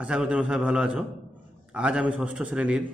আশা করি তোমরা সবাই ভালো আছো। আজ আমি ষষ্ঠ শ্রেণির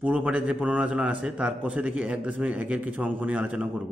পূর্ব পাঠের যে পুনরালোচনা আছে, তার কোষে দেখি এক দশমিক একের কিছু অঙ্ক নিয়ে আলোচনা করব।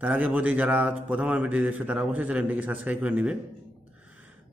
তার আগে বলি, যারা আজ প্রথমবার ভিডিও দেখছে, তারা অবশ্যই চ্যানেলটিকে সাবস্ক্রাইব করে নেবে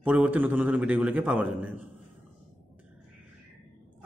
পরবর্তী নতুন নতুন ভিডিওগুলোকে পাওয়ার জন্য।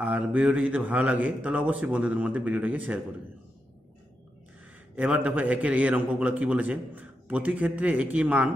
আর ভিডিওটি যদি ভালো লাগে, তাহলে অবশ্যই বন্ধুদের মধ্যে ভিডিওটাকে শেয়ার করবে। এবার দেখো একের এর অঙ্কগুলো কি বলেছে, প্রতি ক্ষেত্রে একই মান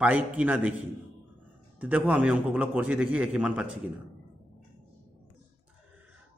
পাই কি না দেখি। তো দেখো আমি অঙ্কগুলো করছি, দেখি একই মান পাচ্ছি কি না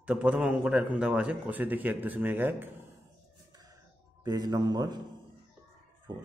তো প্রথম অঙ্কটা এরকম দেওয়া আছে, কষে দেখি এক দশমিক এক পেজ নম্বর ফোর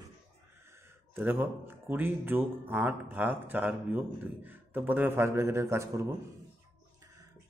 তো দেখো, কুড়ি যোগ আট ভাগ চার বিয়োগ দুই। তো প্রথমে ফার্স্ট ব্র্যাকেটের কাজ করব।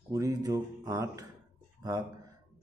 কুড়ি যোগ আট ভাগ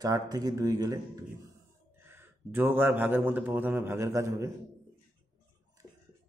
চার থেকে দুই গেলে দুই। যোগ আর ভাগের মধ্যে প্রথমে ভাগের কাজ হবে।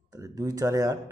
তাহলে দুই চারে আট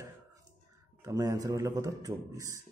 তার মানে অ্যান্সার বেরোলো কত? চব্বিশ।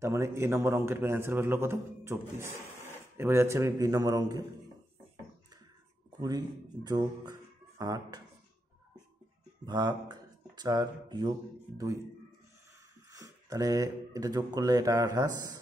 তার মানে এ নম্বর অঙ্কের অ্যান্সার বেরোলো কত? চব্বিশ। এবার যাচ্ছে আমি বি নম্বর অঙ্কে। কুড়ি যোগ আট ভাগ চার বিয়োগ দুই। তাহলে এটা যোগ করলে এটা আঠাশ,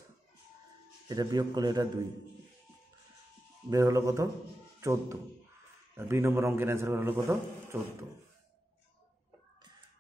এটা বিয়োগ করলে এটা দুই। বের হলো কত? চোদ্দ। বি নম্বর অঙ্কের অ্যান্সার বের হলো কত? চোদ্দ।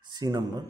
C number.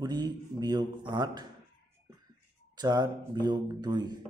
কুড়ি বিয়োগ আট, চার বিয়োগ দুই।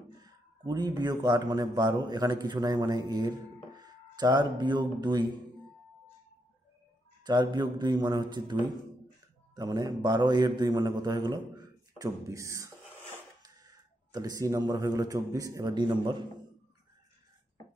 কুড়ি বিয়োগ আট মানে বারো, এখানে কিছু নাই মানে এর। চার বিয়োগ দুই, চার বিয়োগ দুই মানে হচ্ছে দুই, তার মানে বারো এর দুই মানে কত হয়ে গেলো? চব্বিশ। তাহলে সি নম্বর হয়ে গেলো চব্বিশ, এবার ডি নম্বর।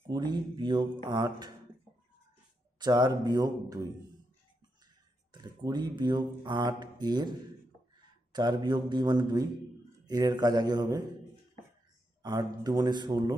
কুড়ি বিয়োগ আট, চার বিয়োগ দুই। তাহলে কুড়ি বিয়োগ আট এর চার বিয়োগ দুই মানে দুই। এর কাজ আগে হবে। আট দু মানে ষোলো,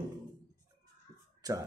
চার।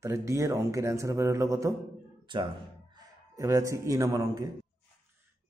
তাহলে ডি এর অঙ্কের অ্যান্সার বের হলো কত? চার। এবার আছে ই নম্বর অঙ্কে।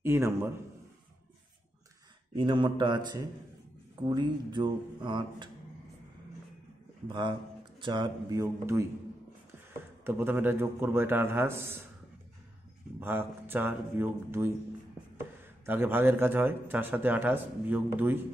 ই নম্বর ই নম্বরটা আছে কুড়ি যোগ আট ভাগ চার বিয়োগ দুই। তো প্রথমে এটা যোগ করব, এটা আঠাশ, ভাগ চার বিয়োগ দুই। তাকে ভাগের কাজ হয়, চার সাথে আঠাশ, বিয়োগ দুই,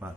পাঁচ।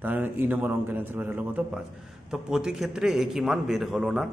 তাহলে ই নম্বর অঙ্কের অ্যান্সার বের হলো কত? পাঁচ। তো প্রতি ক্ষেত্রে একই মান বের হলো না।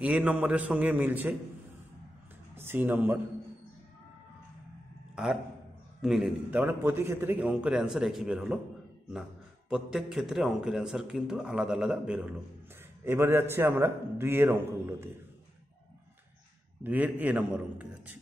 এ নম্বরের সঙ্গে মিলছে সি নম্বর আর মিলেনি। তার মানে প্রতি ক্ষেত্রে অঙ্কের অ্যান্সার একই বের হলো না। প্রত্যেক ক্ষেত্রে অঙ্কের অ্যান্সার কিন্তু আলাদা আলাদা বের হলো। এবারে যাচ্ছি আমরা দুইয়ের অঙ্কগুলোতে। দুইয়ের এ নম্বর অঙ্কে যাচ্ছি।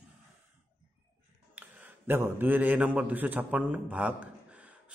দেখো, দুইয়ের এ নম্বর দুশো ছাপ্পান্ন ভাগ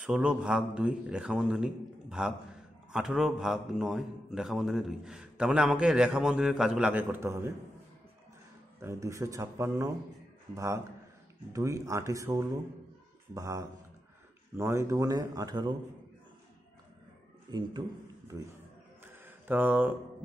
ষোলো ভাগ দুই, রেখাবন্ধনী ভাগ আঠেরো ভাগ নয়, রেখাবন্ধনী দুই। তার মানে আমাকে রেখাবন্ধনীর কাজগুলো আগে করতে হবে। তাহলে দুশো ছাপ্পান্ন ভাগ দুই আটে ষোলো ভাগ নয় দুগুণে আঠেরো ইন্টু দুই। তো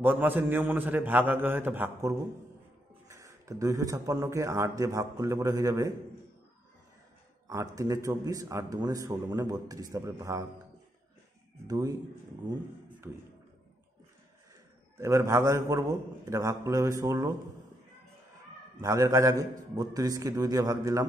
বদমাসের নিয়ম অনুসারে ভাগ আগে হয়, তো ভাগ করব। তো দুইশো ছাপ্পান্নকে আট দিয়ে ভাগ করলে পরে হয়ে যাবে আট তিনে চব্বিশ, আট দুগুণে ষোলো মানে বত্রিশ, তারপরে ভাগ দুই গুণ দুই। এবার ভাগ আগে করব, এটা ভাগ করলে হবে ষোলো। ভাগের কাজ আগে, বত্রিশকে দুই দিয়ে ভাগ দিলাম,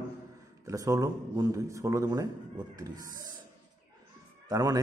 তাহলে ষোলো গুণ দুই, ষোলো দুগুণে বত্রিশ। তার মানে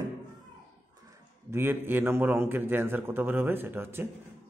দুইয়ের এ নম্বর অঙ্কের যে অ্যান্সার কত বের হবে, সেটা হচ্ছে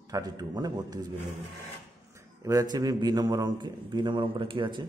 থার্টি টু মানে বত্রিশ বের হবে। এবার যাচ্ছে আমি বি নম্বর অঙ্কে, বি নম্বর অঙ্কটা কী আছে?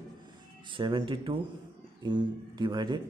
Seventy two in divided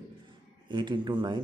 eight into nine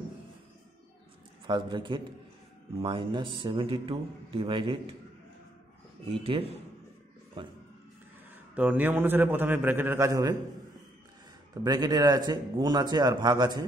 first bracket minus seventy two divided এইটের ওয়ান তো নিয়ম অনুসারে প্রথমে ব্র্যাকেটের কাজ হবে। তো ব্র্যাকেটের আছে, গুণ আছে আর ভাগ আছে।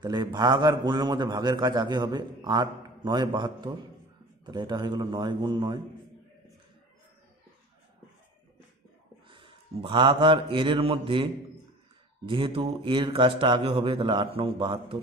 তাহলে ভাগ আর গুণের মধ্যে ভাগের কাজ আগে হবে, আট, নয়, বাহাত্তর। তাহলে এটা হয়ে গেল নয় গুণ নয়। ভাগ আর এর মধ্যে যেহেতু এর কাজটা আগে হবে, তাহলে আট নং বাহাত্তর।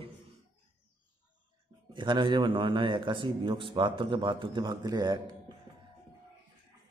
এখানে হয়ে যাবে নয় নয় একাশি বিয়োগ বাহাত্তরকে বাহাত্তর দিয়ে ভাগ দিলে এক,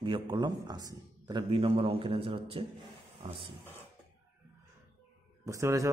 বিয়োগ করলাম আশি। তাহলে বি নম্বর অঙ্কের অ্যান্সার হচ্ছে আশি। বুঝতে পেরেছ?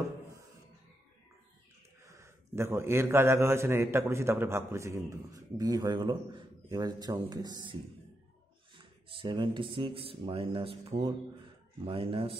দেখো, এর কাজ আগে হয়েছে না, এরটা করেছি, তারপরে ভাগ করেছি কিন্তু। বি হয়ে গেল, এবার হচ্ছে অঙ্কে C. Seventy six minus four minus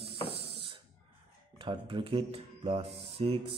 third bracket plus six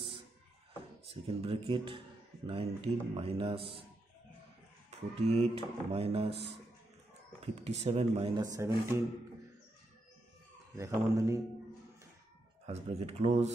second bracket nineteen minus forty eight minus fifty seven minus seventeen রেখা বন্ধনী ফার্স্ট ব্র্যাকেট ক্লোজ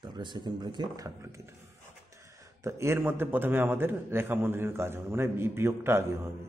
তারপরে সেকেন্ড ব্র্যাকেট থার্ড ব্র্যাকেট তো এর মধ্যে প্রথমে আমাদের রেখা বন্ধনীর কাজ হবে মানে বিয়োগটা আগে হবে।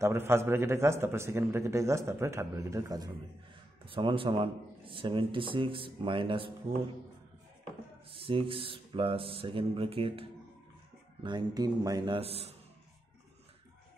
তারপরে ফার্স্ট ব্র্যাকেটের কাজ, তারপরে সেকেন্ড ব্র্যাকেটের কাজ, তারপরে থার্ড ব্র্যাকেটের কাজ হবে। তো সমান সমান seventy six minus four six plus second bracket nineteen minus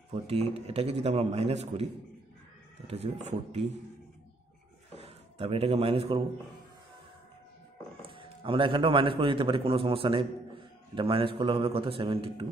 forty eight এটাকে যদি আমরা মাইনাস করি, এটা হচ্ছে ফোরটি তারপরে এটাকে মাইনাস করব। আমরা এখানটাও মাইনাস করে দিতে পারি, কোনো সমস্যা নেই। এটা মাইনাস করলে হবে কত? সেভেন্টি টু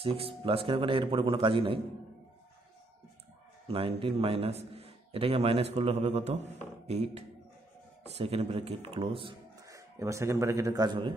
সিক্স প্লাস কেন করে? এরপরে কোনো কাজই নাই। নাইনটিন মাইনাস এটাকে মাইনাস করলে হবে কত? এইট সেকেন্ড ব্র্যাকেট ক্লোজ এবার সেকেন্ড ব্র্যাকেটের কাজ হবে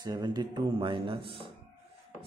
seventy two minus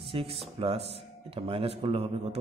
six plus এটা মাইনাস করলে হবে কত?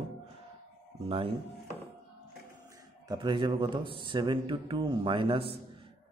নাইন তারপরে হয়ে যাবে কত? সেভেন্টি টু মাইনাস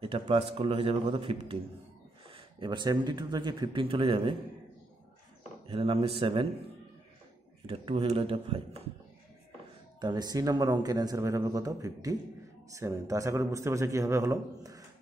এটা প্লাস করলে হয়ে যাবে কত? ফিফটিন এবার সেভেন্টি টু থেকে ফিফটিন চলে যাবে। এখানে নামবে সেভেন এটা টু হয়ে গেলো, এটা ফাইভ তাহলে সি নম্বর অঙ্কের অ্যান্সার বের হবে কত? ফিফটি সেভেন তো আশা করি বুঝতে পারছে কীভাবে হলো।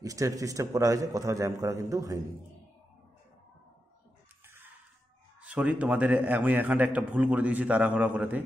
স্টেপ স্টেপ করা হয়েছে, কোথাও জ্যাম করা কিন্তু হয়নি। সরি তোমাদের আমি এখানটা একটা ভুল করে দিয়েছি তাড়াহুড়া করাতে।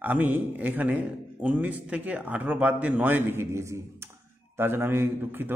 আমি এখানে উনিশ থেকে আঠেরো বাদ দিয়ে নয় লিখে দিয়েছি। তার জন্য আমি দুঃখিত।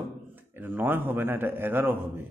এটা নয় হবে না, এটা এগারো হবে।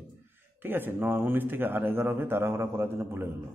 ঠিক আছে? নয়, উনিশ থেকে আর এগারো হবে, তাড়াহুড়া করার জন্য ভুলে গেল।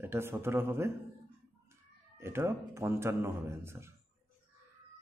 এটা সতেরো হবে। এটা পঞ্চান্ন হবে অ্যান্সার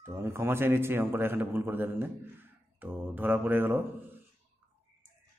তো আমি ক্ষমা চাই নিচ্ছি, অঙ্কটা এখানটা ভুল করে দেন তো ধরা পড়ে গেল।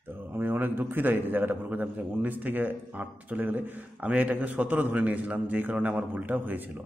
তো আমি অনেক দুঃখিত এই যে জায়গাটা ভুল করে যে উনিশ থেকে আট চলে গেলে আমি এটাকে সতেরো ধরে নিয়েছিলাম, যেই কারণে আমার ভুলটা হয়েছিল।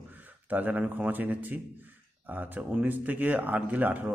তার জন্য আমি ক্ষমা চেয়ে নিচ্ছি। আচ্ছা উনিশ থেকে আট গেলে আঠেরো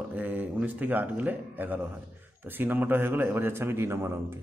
উনিশ থেকে আট গেলে এগারো হয়। তো সি নম্বরটা হয়ে গেলো, এবার যাচ্ছে আমি ডি নম্বর অঙ্কে।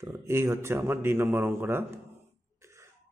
তো এই হচ্ছে আমার ডি নম্বর অঙ্কটা।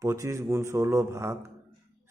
পঁচিশ গুণ ষোলো ভাগ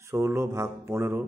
ষোলো ভাগ পনেরো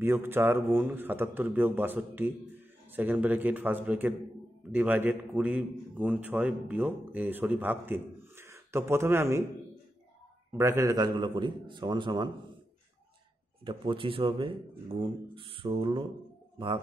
বিয়োগ চার গুণ সাতাত্তর বিয়োগ বাষট্টি second bracket first bracket divided কুড়ি গুণ ছয় বিয়োগ সরি ভাগ তিন। তো প্রথমে আমি ব্র্যাকেটের কাজগুলো করি, সমান সমান। এটা পঁচিশ হবে গুণ ষোলো ভাগ,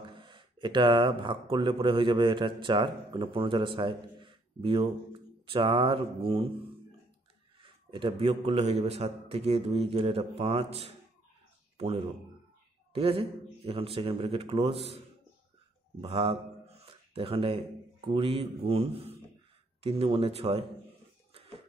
এটা ভাগ করলে পরে হয়ে যাবে এটা চার মানে পনেরো চারে ষাট, বিয়োগ চার গুণ এটা বিয়োগ করলে হয়ে যাবে সাত থেকে দুই গেলে এটা পাঁচ, পনেরো। ঠিক আছে? এখন সেকেন্ড ব্র্যাকেট ক্লোজ ভাগ, তো এখানে কুড়ি গুণ তিন দু মনে ছয়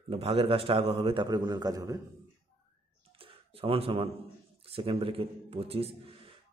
মানে ভাগের কাজটা আগে হবে, তারপরে গুণের কাজ হবে। সমান সমান সেকেন্ড ব্র্যাকেট পঁচিশ।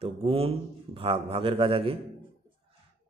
তো গুণ, ভাগ, ভাগের কাজ আগে,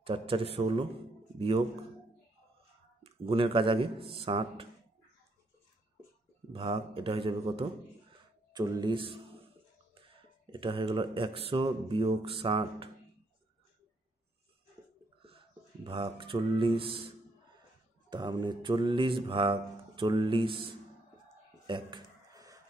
চার চারে ষোলো, বিয়োগ, গুণের কাজ আগে, ষাট। ভাগ, এটা হয়ে যাবে কত? চল্লিশ। এটা হয়ে গেল একশো বিয়োগ ষাট ভাগ চল্লিশ। তার মানে চল্লিশ ভাগ চল্লিশ, এক।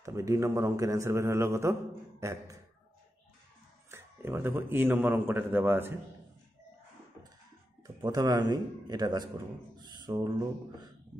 তবে ডি নম্বর অঙ্কের অ্যান্সার বের হলো কত? এক। এবার দেখো ই নম্বর অঙ্কটা দেওয়া আছে। তো প্রথমে আমি এটা কাজ করব। ষোলো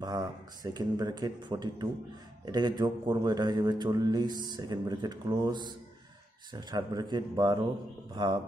ভাগ সেকেন্ড ব্র্যাকেট ফোর্টি টু এটাকে যোগ করব, এটা হয়ে যাবে চল্লিশ second bracket close third bracket বারো ভাগ,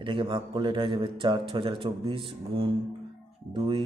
এটাকে ভাগ করলে এটা হয়ে যাবে চার, ছয়, চার, চব্বিশ গুণ দুই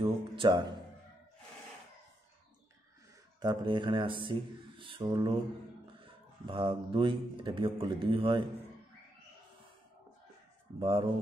যোগ চার। তারপরে এখানে আসছি, ষোলো ভাগ দুই, এটা বিয়োগ করলে দুই হয়, বারো,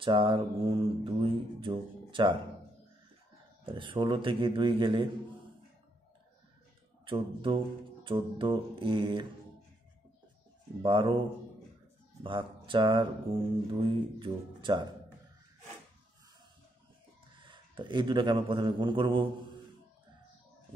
চার গুণ দুই যোগ চার। তাহলে ষোলো থেকে দুই গেলে চোদ্দ চোদ্দ এর বারো ভাগ চার গুণ দুই যোগ চার। তো এই দুটাকে আমি প্রথমে গুণ করব।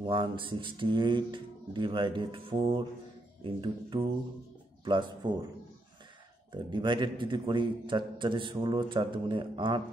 One sixty eight divided four into two plus four. তো ডিভাইডেড যদি করি চার, চারে ষোলো, চার দুগুণে আট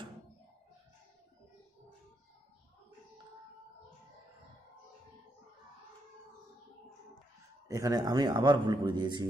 এখানে আমি আবার ভুল করে দিয়েছি।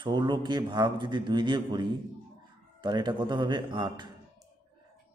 ষোলোকে ভাগ যদি দুই দিয়ে করি, তাহলে এটা কত হবে? আট।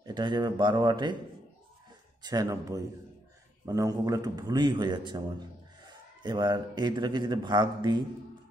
এটা হয়ে যাবে বারো আটে ছিয়ানব্বই। মানে অঙ্কগুলো একটু ভুলই হয়ে যাচ্ছে আমার। এবার এই দুটোকে যদি ভাগ দিই,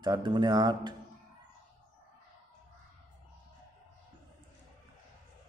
চার দুগুণে আট,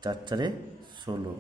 চার চারে ষোলো,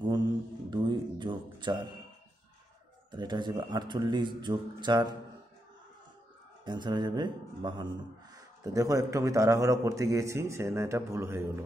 গুণ দুই যোগ চার, তাহলে এটা হয়ে যাবে আটচল্লিশ যোগ চার অ্যান্সার হয়ে যাবে, বাহান্ন। তো দেখো, একটু আমি তাড়াহুড়া করতে গিয়েছি সেজন্য এটা ভুল হয়ে গেলো।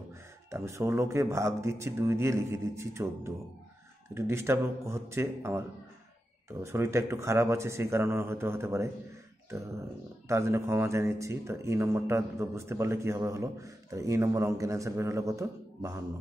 তা আমি ষোলোকে ভাগ দিচ্ছি, দুই দিয়ে লিখে দিচ্ছি চোদ্দ। একটু ডিস্টার্ব হচ্ছে আমার। তো শরীরটা একটু খারাপ আছে, সেই কারণে হয়তো হতে পারে। তো তার জন্য ক্ষমা জানিয়েছি তো এই নম্বরটা তো বুঝতে পারলে কী হবে হলো? তাহলে এই নম্বর অঙ্কের অ্যান্সার বের হলো কত? বাহান্ন।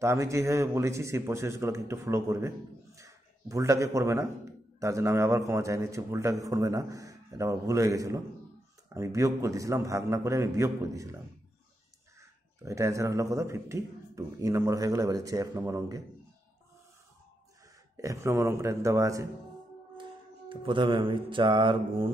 তো আমি যেভাবে বলেছি, সেই প্রসেসগুলোকে একটু ফলো করবে। ভুলটাকে করবে না। তার জন্য আমি আবার ক্ষমা চাই নিচ্ছি, ভুলটাকে করবে না। এটা আমার ভুল হয়ে গেছিল। আমি বিয়োগ করে দিয়েছিলাম, ভাগ না করে আমি বিয়োগ করে দিয়েছিলাম। তো এটা অ্যান্সার হলো কত? ফিফটি টু ই নম্বর হয়ে গেলো, এবার হচ্ছে এফ নম্বর অঙ্কে। এফ নম্বর অঙ্কটা দেওয়া আছে। তো প্রথমে আমি চার গুণ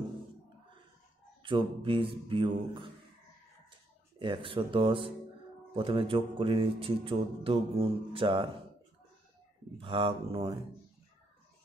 চব্বিশ বিয়োগ একশো দশ, প্রথমে যোগ করে নিচ্ছি চোদ্দ গুণ চার, ভাগ নয়।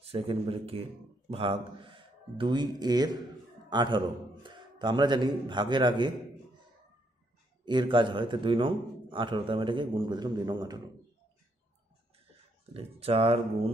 সেকেন্ড ব্রেকে ভাগ দুই এর আঠারো। তো আমরা জানি ভাগের আগে এর কাজ হয়, তো দুই নং আঠারো তো আমি এটাকে গুণ করে দিলাম দুই নং আঠারো। তাহলে চার গুণ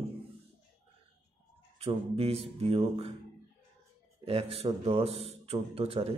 চব্বিশ বিয়োগ একশো দশ, চোদ্দ চারে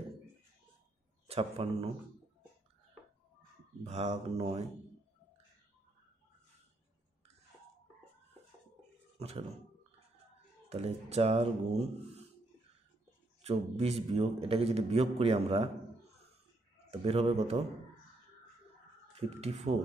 ছাপ্পান্ন ভাগ নয়, আঠারো। তাহলে চার গুণ চব্বিশ বিয়োগ, এটাকে যদি বিয়োগ করি আমরা, তো বের হবে কত? ফিফটি ফোর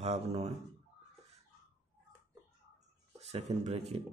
ভাগ নয় সেকেন্ড ব্রেকেট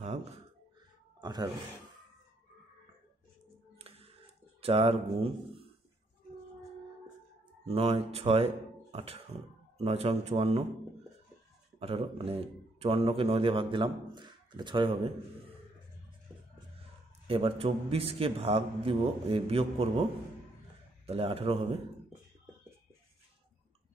ভাগ আঠারো। চার গুণ নয় ছয় আঠারো, নয় ছয় চুয়ান্ন, আঠারো মানে চুয়ান্নকে নয় দিয়ে ভাগ দিলাম, তাহলে ছয় হবে। এবার চব্বিশকে ভাগ দিব বিয়োগ করব, তাহলে আঠেরো হবে।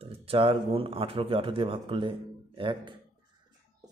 তাহলে চার গুণ আঠেরোকে আঠেরো দিয়ে ভাগ করলে এক,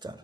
চার।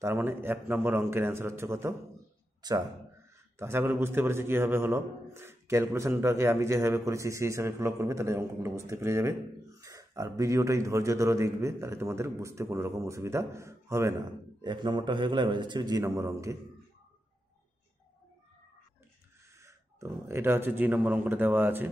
তার মানে এক নম্বর অঙ্কের অ্যান্সার হচ্ছে কত? চার। তো আশা করি বুঝতে পেরেছি কীভাবে হলো। ক্যালকুলেশনটাকে আমি যেভাবে করেছি সেই হিসাবে ফলো করবে, তাহলে অঙ্কগুলো বুঝতে পেরে যাবে। আর ভিডিওটাই ধৈর্য ধরে দেখবে, তাহলে তোমাদের বুঝতে কোনো রকম অসুবিধা হবে না। এক নম্বরটা হয়ে গেলে, এবার যাচ্ছে জি নম্বর অঙ্কে। তো এটা হচ্ছে জি নম্বর অঙ্কটা দেওয়া আছে।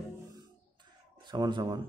সমান সমান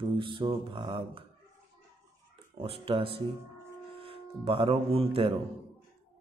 দুইশো ভাগ অষ্টাশি, বারো গুণ তেরো।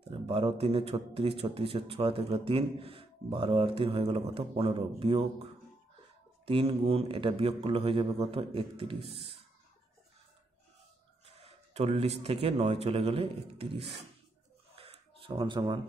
তাহলে বারো তিনে ছত্রিশ ছত্রিশের ছয় থেকে তিন, বারো আর তিন হয়ে গেল কত? পনেরো। বিয়োগ তিন গুণ এটা বিয়োগ করলে হয়ে যাবে কত? একত্রিশ। চল্লিশ থেকে নয় চলে গেলে একত্রিশ। সমান সমান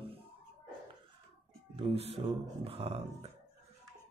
দুইশো ভাগ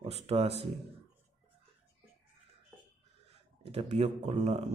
অষ্টআশি। এটা বিয়োগ করলাম,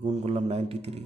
গুণ করলাম নাইনটি থ্রি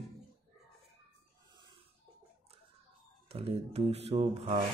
তাহলে দুইশো ভাগ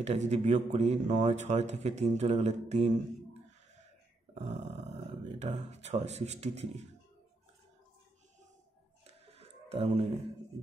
এটা যদি বিয়োগ করি নয়, ছয় থেকে তিন চলে গেলে তিন, আর এটা ছয় সিক্সটি থ্রি তার মানে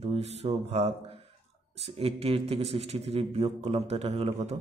দুইশো ভাগ এইটটি এইট থেকে সিক্সটি থ্রি বিয়োগ করলাম, তো এটা হয়ে গেলো কত?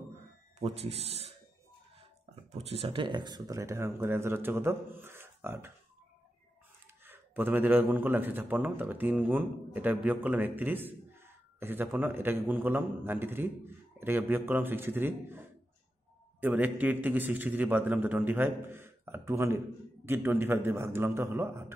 পঁচিশ। আর পঁচিশ আটে একশো, তাহলে এটা অঙ্কের অ্যান্সার হচ্ছে কত? আট। প্রথমে দুটো গুণ করলাম, একশো ছাপ্পান্ন, তারপরে তিন গুণ, এটা বিয়োগ করলাম একত্রিশ, একশো ছাপ্পান্ন, এটাকে গুণ করলাম নাইনটি থ্রি এটাকে বিয়োগ করলাম সিক্সটি থ্রি এবার এইটটি এইট থেকে সিক্সটি থ্রি বাদ দিলাম তো টোয়েন্টি ফাইভ আর টু হান্ড্রেড কি টোয়েন্টি ফাইভ দিয়ে ভাগ দিলাম তো হলো আট।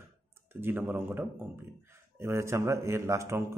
তো জি নম্বর অঙ্কটাও কমপ্লিট এবার যাচ্ছে আমরা এর লাস্ট অঙ্ক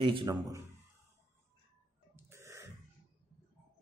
এইচ নম্বর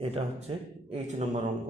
এটা হচ্ছে এইচ নম্বর অঙ্ক।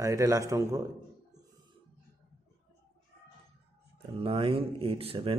আর এটা লাস্ট অঙ্ক। নাইন এইট সেভেন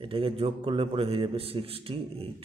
এটাকে যোগ করলে পরে হয়ে যাবে সিক্সটি এইট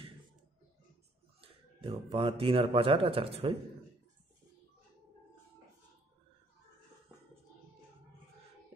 দেখো পাঁচ তিন আর পাঁচ আট আর চার ছয়।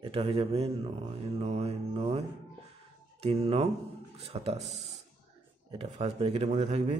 এটা হয়ে যাবে নয় নয় নয়, তিন নং সাতাশ। এটা ফার্স্ট ব্র্যাকেটের মধ্যে থাকবে।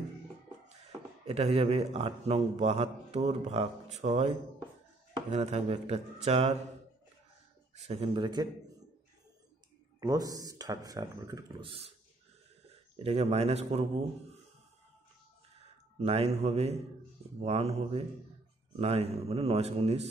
এটা হয়ে যাবে আট নং বাহাত্তর ভাগ ছয়। এখানে থাকবে একটা চার। Second bracket close third third bracket close এটাকে মাইনাস করব। নাইন হবে, ওয়ান হবে, নাইন হবে মানে নয়শো উনিশ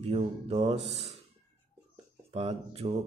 বিয়োগ দশ, পাঁচ যোগ,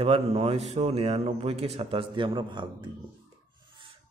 এবার নয়শো নিরানব্বইকে সাতাশ দিয়ে আমরা ভাগ দিব।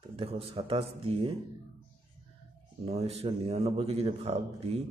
তো দেখো সাতাশ দিয়ে নয়শো নিরানব্বইকে যদি ভাগ দিই,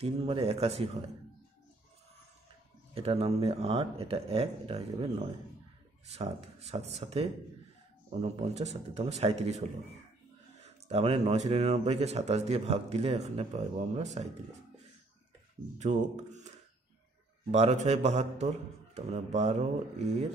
তিন বারে একাশি হয়। এটা নামবে আট, এটা এক, এটা হয়ে যাবে নয়, সাত সাত সাথে উনপঞ্চাশ সাথে তাহলে সাঁত্রিশ হলো। তার মানে নয়শো নিরানব্বইকে সাতাশ দিয়ে ভাগ দিলে এখানে পাবো আমরা সাঁত্রিশ যোগ বারো ছয় বাহাত্তর, তার মানে বারো এর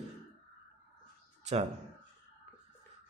চার।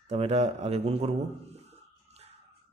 তো আমি এটা আগে গুণ করব।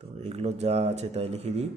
তো এগুলো যা আছে তাই লিখে দিই।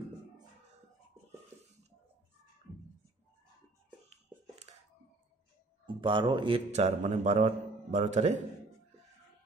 বারো এর চার মানে বারো আট, বারো চারে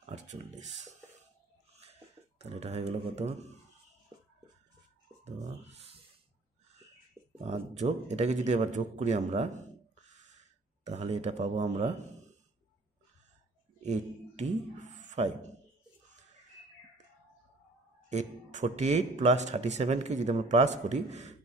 আটচল্লিশ। তাহলে এটা হয়ে গেল কত? দশ পাঁচ যোগ, এটাকে যদি এবার যোগ করি আমরা, তাহলে এটা পাবো আমরা eighty five eight forty eight plus thirty সেভেনকে যদি আমরা প্লাস করি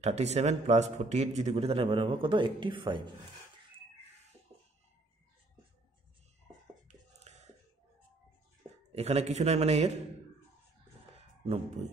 thirty seven plus forty eight যদি করি, তাহলে বের হবে কত? এইটটি ফাইভ এখানে কিছু নয় মানে এর? নব্বই।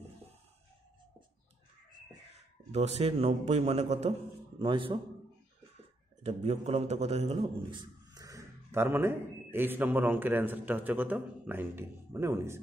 দশের নব্বই মানে কত? নয়শো। এটা বিয়োগ করলাম তো কত হয়ে গেল? উনিশ। তার মানে এইচ নম্বর অঙ্কের অ্যান্সারটা হচ্ছে কত? নাইনটিন মানে উনিশ।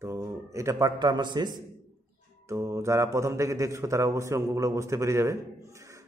তো এটা পার্টটা আমার শেষ। তো যারা প্রথম থেকে দেখছ, তারা অবশ্যই অঙ্কগুলো বুঝতে পেরে যাবে।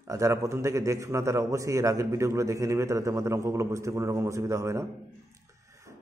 আর যারা প্রথম থেকে দেখছ না, তারা অবশ্যই এর আগের ভিডিওগুলো দেখে নেবে, তাহলে তোমাদের অঙ্কগুলো বুঝতে কোনো রকম অসুবিধা হবে না।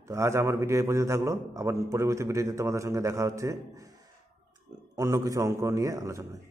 তো আজ আমার ভিডিও এই পর্যন্ত থাকল। আবার পরবর্তী ভিডিওতে তোমাদের সঙ্গে দেখা হচ্ছে অন্য কিছু অঙ্ক নিয়ে আলোচনায়।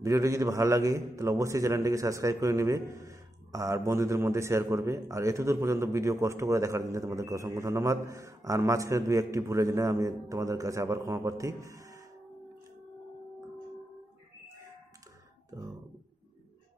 ভিডিওটি যদি ভালো লাগে, তাহলে অবশ্যই চ্যানেলটিকে সাবস্ক্রাইব করে নেবে আর বন্ধুদের মধ্যে শেয়ার করবে। আর এতদূর পর্যন্ত ভিডিও কষ্ট করে দেখার জন্য তোমাদেরকে অসংখ্য ধন্যবাদ। আর মাঝখানে দুই একটি ভুলে জন্য আমি তোমাদের কাছে আবার ক্ষমা প্রার্থী। তো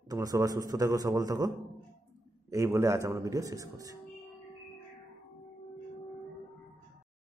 তোমরা সবাই সুস্থ থাকো, সবল থাকো। এই বলে আজ আমরা ভিডিও শেষ করছি।